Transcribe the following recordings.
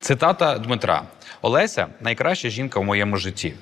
Цитата Дмитра: Олеся найкраща жінка в моєму житті.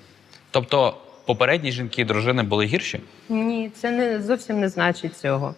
Тобто, попередні жінки і дружини були гірші? Ні, це не зовсім не значить цього.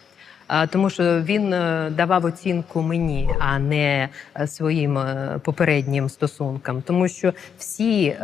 А, Тому що він е, давав оцінку мені, а не е, своїм е, попереднім стосункам. Тому що всі,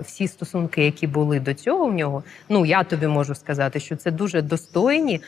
всі стосунки, які були до цього в нього, ну я тобі можу сказати, що це дуже достойні,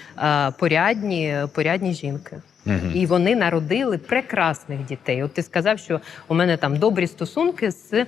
порядні, порядні жінки. Угу. І вони народили прекрасних дітей. От ти сказав, що у мене там добрі стосунки з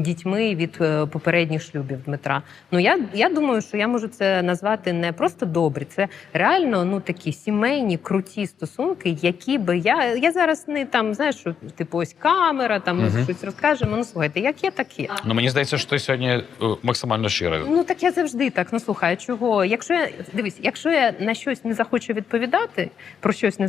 дітьми від е, попередніх шлюбів Дмитра. Ну я, я думаю, що я можу це назвати не просто добрі, це реально ну такі сімейні, круті стосунки, які би я. Я зараз не там знаєш, що типу ось камера, там ми щось розкажемо. Ну слухайте, як є, так є. Ну мені здається, що ти сьогодні е, максимально щирий. Ну так я завжди так. Ну слухай, чого? Якщо я дивись, якщо я на щось не захочу відповідати, про щось не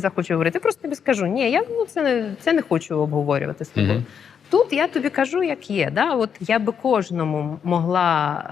захочу говорити, я просто тобі скажу, ні, я ну це не це не хочу обговорювати з тобою. Мгм. Тут я тобі кажу, як є. Да? От я би кожному могла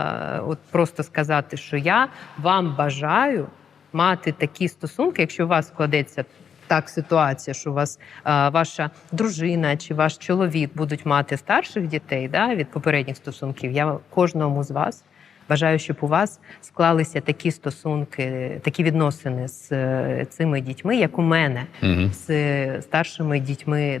е, от просто сказати, що я вам бажаю мати такі стосунки, якщо у вас складеться. Так, ситуація, що у вас е, ваша дружина чи ваш чоловік будуть мати старших дітей да, від попередніх стосунків. Я кожному з вас бажаю, щоб у вас склалися такі стосунки, такі відносини з е, цими дітьми, як у мене Угу. з е, старшими дітьми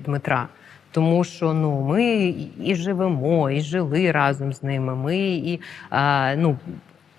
Дмитра. Тому що ну ми і живемо, і жили разом з ними. Ми і а, ну.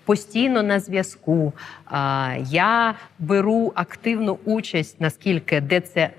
Постійно на зв'язку. А, я беру активну участь, наскільки де це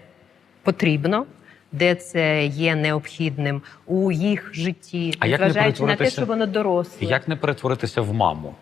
потрібно, де це є необхідним у їх житті, А як не на те, що воно доросле. Як не перетворитися в маму?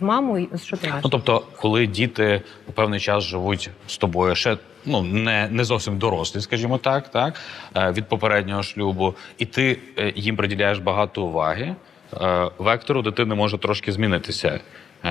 В маму і- що ти маєш? Ну тобто, коли діти у певний час живуть з тобою, ще ну не, не зовсім дорослі, скажімо так, так е, від попереднього шлюбу, і ти е, їм приділяєш багато уваги. е, Вектор у дитини може трошки змінитися.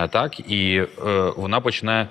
Так, і е, вона почне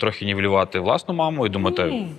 трохи нівелювати власну маму і думати. Ні.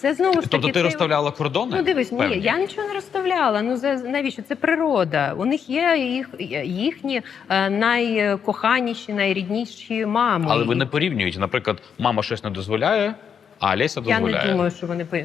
Це знову ж таки Тобто ти розставляла кордони? Ну, дивись, ні, я нічого не розставляла. Ну за навіщо? Це природа. У них є їх їхні е, найкоханіші, найрідніші мами. Але ви не порівнюєте. Наприклад, мама щось не дозволяє, а Леся дозволяє. я не думаю, що вони по-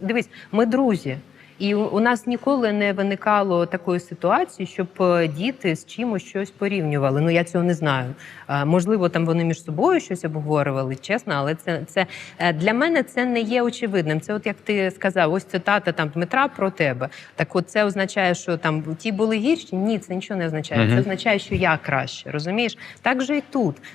дивись. Ми друзі. І у нас ніколи не виникало такої ситуації, щоб е, діти з чимось щось порівнювали. Ну я цього не знаю. Е, Можливо, там вони між собою щось обговорювали, чесно, але це, це е, для мене це не є очевидним. Це, от як ти сказав, ось цитата там Дмитра про тебе. Так, от це означає, що там ті були гірші? Ні, це нічого не означає. Мгм. Це означає, що я краще. Розумієш? Так же і тут.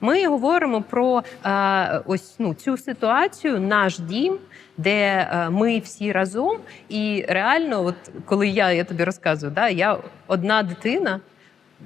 Ми говоримо про е, ось ну цю ситуацію, наш дім. Де е, ми всі разом, і реально, от коли я, я тобі розказую, да, я одна дитина,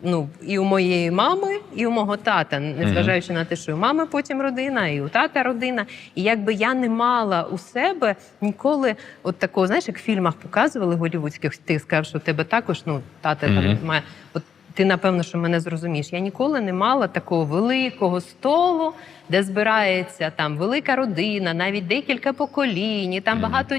ну і у моєї мами, і у мого тата, незважаючи на те, що у мами потім родина, і у тата родина. І якби я не мала у себе ніколи от такого, знаєш, як в фільмах показували голівудських, ти сказав, що у тебе також ну тата там має. От ти напевно, що мене зрозумієш. Я ніколи не мала такого великого столу, де збирається там велика родина, навіть декілька поколінь, і там багато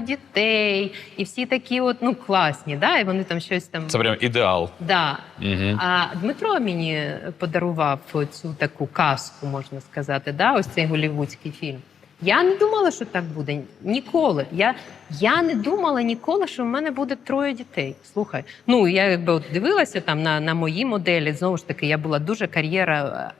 дітей, і всі такі, от ну класні, да, і вони там щось там. Це прям ідеал. Да. Угу. А Дмитро мені подарував цю таку казку, можна сказати, да, ось цей голівудський фільм. Я не думала, що так буде. Ніколи. Я, я не думала ніколи, що в мене буде троє дітей. Слухай, ну я якби от дивилася там на, на мої моделі. Знову ж таки, я була дуже кар'єра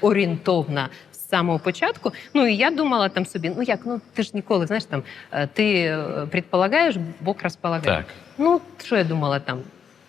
орієнтовна з самого початку. Ну і я думала там собі, ну як, ну ти ж ніколи, знаєш, там е, ти е, предполагаєш, Бог розполагає. Так. Ну, що я думала там?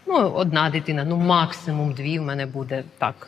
Ну, одна дитина, ну максимум дві в мене буде так.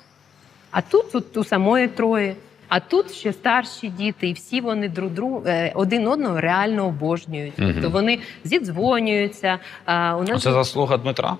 А тут, тут у самої троє. А тут ще старші діти, і всі вони друг другу е, один одного реально обожнюють. Тобто вони зідзвонюються. А у нас Це заслуга Дмитра.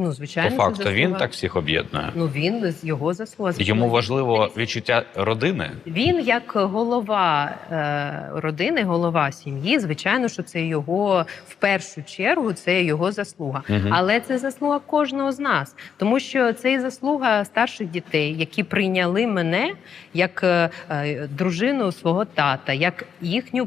Ну звичайно, це факту він заслуга. так всіх об'єднує. Ну він з його заслуга. Йому важливо відчуття родини. Він як голова е, родини, голова сім'ї, звичайно, що це його в першу чергу, це його заслуга. Мгм. Але це заслуга кожного з нас, тому що це і заслуга старших дітей, які прийняли мене як е, е, дружину свого тата, як їхню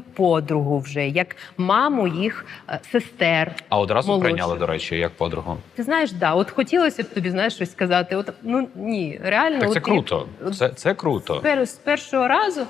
подругу, вже як маму їх е, сестер. А одразу Молодших. прийняли, до речі, як подругу. Ти знаєш, да, от хотілося б тобі знаєш щось сказати. От ну ні, реально Так це от, круто. от Це, це круто. Пер, з першого разу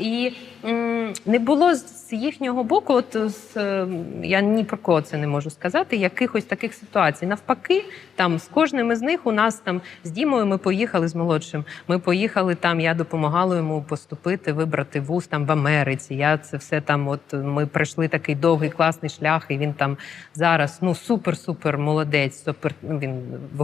і м, не було з їхнього боку, от з, е, я ні про кого це не можу сказати, якихось таких ситуацій. Навпаки, там з кожним із них у нас там з Дімою ми поїхали з молодшим. Ми поїхали там, я допомагала йому поступити, вибрати вуз там в Америці. Я це все там. От ми пройшли такий довгий класний шлях, і він там зараз ну супер-супер молодець. Супер він в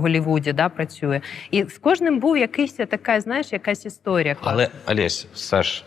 Голлівуді да, працює. І з кожним був якийсь така, знаєш, якась історія. Але Олесь, все ж,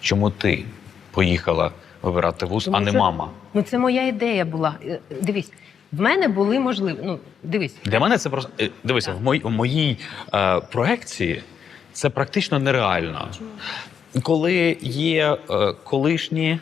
чому ти поїхала вибирати вуз, Тому а не що- мама? Ну, це моя ідея була. Е, Дивись, в мене були можливі. Ну, дивись, Для мене це просто е, дивися, в моїй в моїй е, проекції це практично нереально. Коли є е, колишні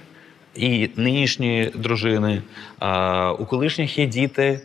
і нинішні дружини, е, у колишніх є діти,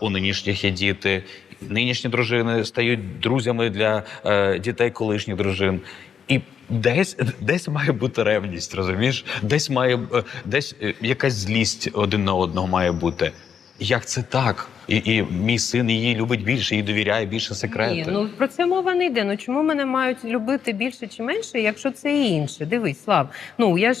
у нинішніх є діти. Нинішні дружини стають друзями для е, дітей колишніх дружин. І десь, десь має бути ревність, розумієш? Десь має е, десь е, якась злість один на одного має бути. Як це так? І, і мій син її любить більше, їй довіряє більше секрети. ні, ну про це мова не йде. Ну чому мене мають любити більше чи менше, якщо це інше? Дивись, Слав. Ну я ж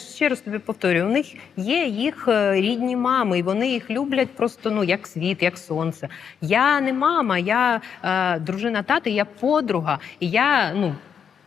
ще раз тобі повторюю, у них є їх е, рідні мами, і вони їх люблять просто ну як світ, як сонце. Я не мама, я е, дружина тати, я подруга, і я ну.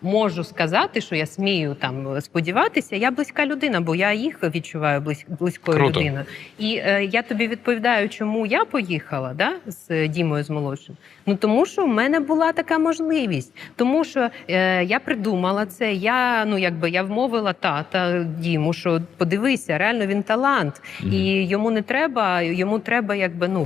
Можу сказати, що я смію там сподіватися. Я близька людина, бо я їх відчуваю близь, близькою Круто. людиною. І е, я тобі відповідаю, чому я поїхала да, з Дімою з молодшим. Ну тому що в мене була така можливість. Тому що е, я придумала це. Я ну якби я вмовила тата Діму, що подивися, реально він талант, і йому не треба, йому треба якби ну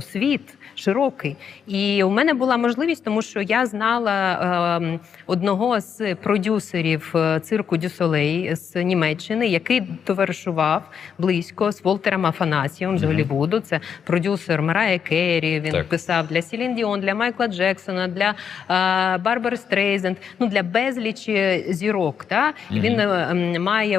світ широкий. І у мене була можливість, тому що я знала е, одного з продюсерів е, цирку Дюсолей з Німеччини, який товаришував близько з Волтером Афанасієм з. Голлівуду. Це продюсер Марая Керрі. Він Так. писав для Сілін Діон, для Майкла Джексона, для е, Барбари Стрейзенд, ну для безлічі зірок. Та? І Мгм. Він е, м, має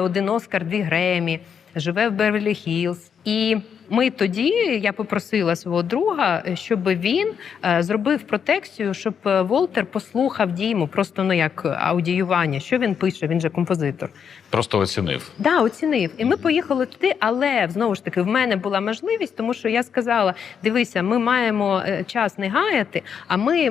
один Оскар, дві Гремі, живе в Беверлі Хіллз. І ми тоді я попросила свого друга, щоб він е, зробив протекцію, щоб е, Волтер послухав Діму, просто ну як аудіювання. Що він пише? Він же композитор. Просто оцінив. Да, оцінив. І ми поїхали туди, але знову ж таки в мене була можливість, тому що я сказала: дивися, ми маємо е, час не гаяти, а ми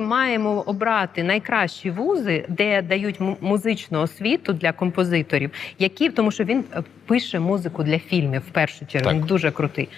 маємо обрати найкращі вузи, де дають музичну освіту для композиторів, які тому, що він е, пише музику для фільмів в першу чергу. Так. Він дуже крутий.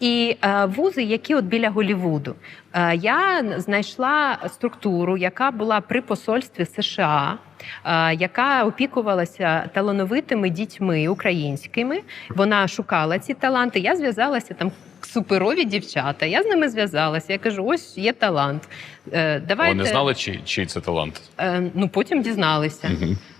І е, вузи, які от біля Голівуду. Е, я знайшла структуру, яка була при посольстві США, е, яка опікувалася талановитими дітьми українськими. Вона шукала ці таланти. Я зв'язалася там. Суперові дівчата. Я з ними зв'язалася. Я кажу: ось є талант. Е, давайте Вони знали, чи, чий це талант. Е, ну потім дізналися. Угу.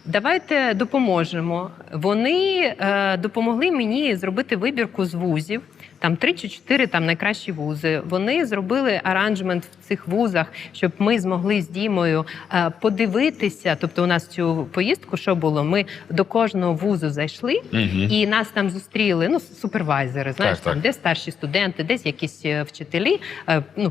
Давайте допоможемо. Вони е, допомогли мені зробити вибірку з вузів. Там три чи чотири там найкращі вузи. Вони зробили аранжмент в цих вузах, щоб ми змогли з Дімою е, подивитися. Тобто, у нас цю поїздку, що було? Ми до кожного вузу зайшли. Мгм. І нас там зустріли ну супервайзери, знаєш, Так, так. там де старші студенти, десь якісь е, вчителі, е, ну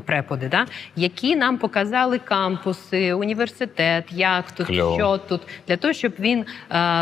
преподи, да, які нам показали кампуси, університет, як тут, Кльово. що тут, для того, щоб він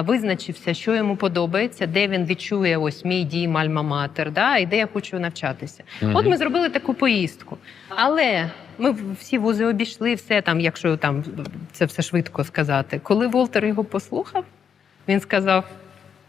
визначився, що йому подобається, де він відчує ось мій дім, альма-матер, да, і де я хочу навчатися. Мгм. От ми зробили таку поїздку. Але ми всі вузи обійшли, все там, якщо там це все швидко сказати. Коли Волтер його послухав, він сказав: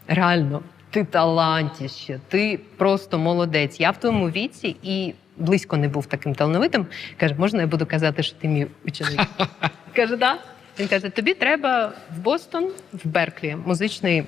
реально, ти талантіще, ти просто молодець. Я в твоєму віці і близько не був таким талановитим. Каже, можна я буду казати, що ти мій ученик? Каже, да. Він каже: тобі треба в Бостон, в Берклі, музичний,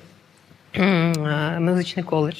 музичний коледж.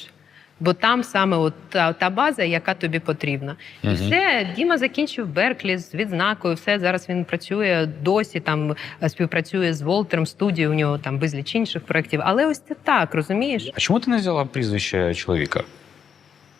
Бо там саме от та, та база, яка тобі потрібна. І Мгм. все, Діма закінчив Берклі з відзнакою. Все зараз він працює досі. Там е, співпрацює з Волтером студією. У нього там безліч інших проєктів. Але ось це так, розумієш? А чому ти не взяла прізвище чоловіка?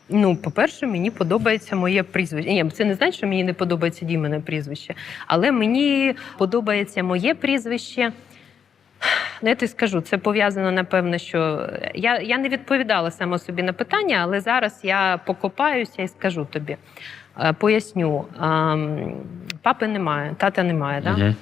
Ну, по-перше, мені подобається моє прізвище. Ні, це не значить, що мені не подобається Дімине прізвище, але мені подобається моє прізвище. Ну, я тобі скажу, це пов'язано, напевно, що я, я не відповідала сама собі на питання, але зараз я покопаюся і скажу тобі. Е, Поясню, папи немає, тата немає, да?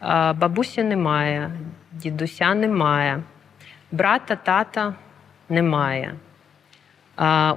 А, Бабусі немає, дідуся немає, брата, тата немає.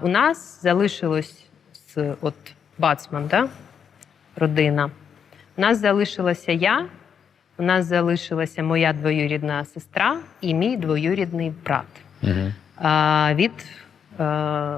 У нас залишилось з, от, бацман, да? родина. У нас залишилася я, у нас залишилася моя двоюрідна сестра і мій двоюрідний брат Мгм. а, від е,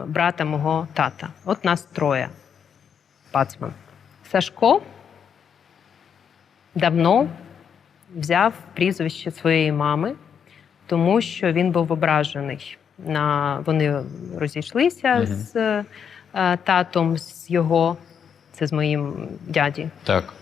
брата мого тата. От нас троє. Бацман. Сашко давно взяв прізвище своєї мами, тому що він був ображений. На... Вони розійшлися Мгм. з е, татом, з його, це з моїм дяді, Так.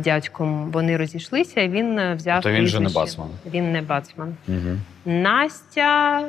Дядьком. Вони розійшлися, і він е, взяв. То він же не. Бацман. Він не бацман. Угу. Настя,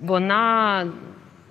вона,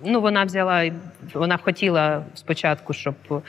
ну, вона взяла, вона хотіла спочатку, щоб е,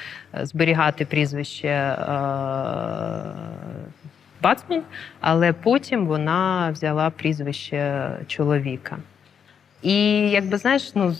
зберігати прізвище е, Бацман, але потім вона взяла прізвище чоловіка. І якби знаєш, ну,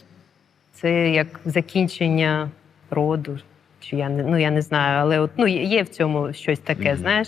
це як закінчення роду. Чи я не ну я не знаю, але от ну є- в цьому щось таке, Мгм. знаєш.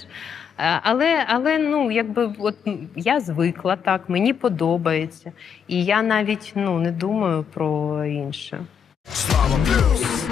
Е, Але, але ну, якби от я звикла так, мені подобається. І я навіть ну, не думаю про інше. Слава плюс.